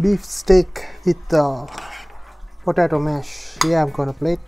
beef steak with uh, potato mash. Here I'm gonna plate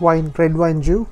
wine red wine juice